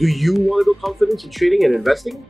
Do you want to build confidence in trading and investing?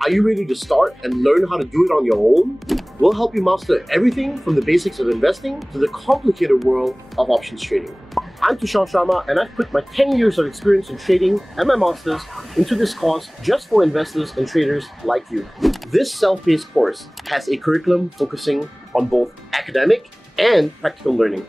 Are you ready to start and learn how to do it on your own? We'll help you master everything from the basics of investing to the complicated world of options trading. I'm Tushar Sharma and I've put my 10 years of experience in trading and my masters into this course just for investors and traders like you. This self-paced course has a curriculum focusing on both academic and practical learning.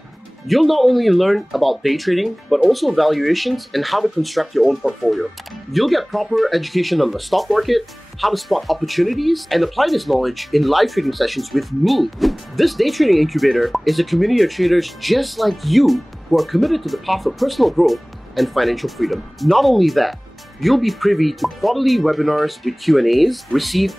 You'll not only learn about day trading, but also valuations and how to construct your own portfolio. You'll get proper education on the stock market, how to spot opportunities, and apply this knowledge in live trading sessions with me. This day trading incubator is a community of traders just like you who are committed to the path of personal growth and financial freedom. Not only that, you'll be privy to quarterly webinars with Q&As, receive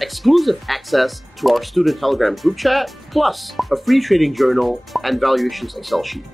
exclusive access to our student Telegram group chat, plus a free trading journal and valuations Excel sheet.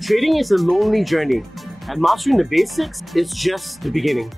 Trading is a lonely journey, and mastering the basics is just the beginning.